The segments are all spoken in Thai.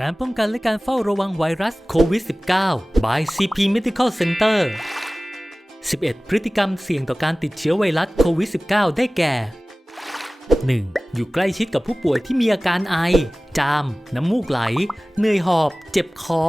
การป้องกันและการเฝ้าระวังไวรัสโควิด -19 by CP Medical Center 11 พฤติกรรมเสี่ยงต่อการติดเชื้อไวรัสโควิด -19 ได้แก่ 1. อยู่ใกล้ชิดกับผู้ป่วยที่มีอาการไอ จาม น้ำมูกไหล เหนื่อยหอบ เจ็บคอ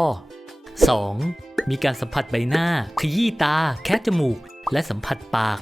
2. มีการสัมผัสใบหน้า ขยี้ตา แคะจมูก และสัมผัสปาก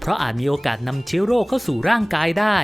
เพราะอาจมีโอกาสนำเชื้อโรคเข้าสู่ร่างกายได้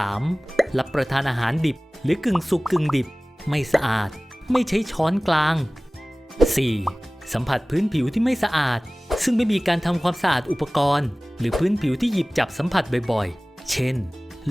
3. รับประทานอาหารดิบ หรือกึ่งสุกกึ่งดิบ ไม่สะอาด ไม่ใช้ช้อนกลาง 4. สัมผัสพื้นผิวที่ไม่สะอาด ซึ่งไม่มีการทำความสะอาดอุปกรณ์ หรือพื้นผิวที่หยิบจับสัมผัสบ่อยๆ เช่น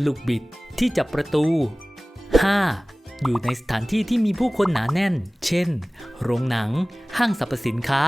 ลูกบิดที่จับประตู 5. อยู่ในสถานที่ที่มีผู้คนหนาแน่น เช่น โรงหนัง ห้างสรรพสินค้า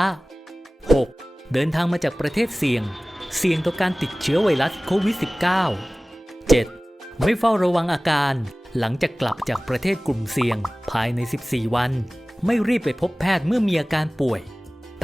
6. เดินทางมาจากประเทศเสี่ยง เสี่ยงต่อการติดเชื้อไวรัสโควิด -19 7. ไม่เฝ้าระวังอาการ หลังจากกลับจากประเทศกลุ่มเสี่ยงภายใน 14 วัน ไม่รีบไปพบแพทย์เมื่อมีอาการป่วย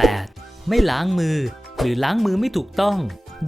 8. ไม่ล้างมือ หรือล้างมือไม่ถูกต้อง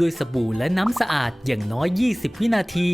ด้วยสบู่และน้ำสะอาดอย่างน้อย 20 วินาที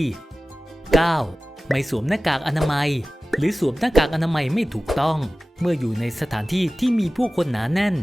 9. ไม่สวมหน้ากากอนามัย หรือสวมหน้ากากอนามัยไม่ถูกต้อง เมื่ออยู่ในสถานที่ที่มีผู้คนหนาแน่น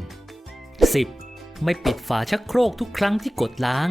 10. ไม่ปิดฝาชักโครกทุกครั้งที่กดล้าง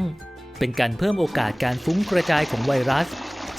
เป็นการเพิ่มโอกาสการฟุ้งกระจายของไวรัส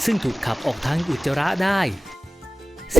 ซึ่งถูกขับออกทางอุจจาระได้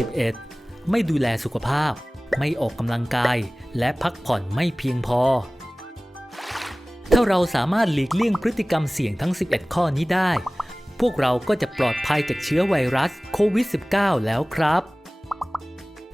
11. ไม่ดูแลสุขภาพ ไม่ออกกำลังกาย และพักผ่อนไม่เพียงพอ ถ้าเราสามารถหลีกเลี่ยงพฤติกรรมเสี่ยงทั้ง 11 ข้อนี้ได้ พวกเราก็จะปลอดภัยจากเชื้อไวรัสโควิด -19 แล้วครับ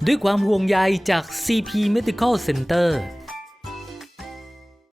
ด้วยความห่วงใยจาก CP Medical Center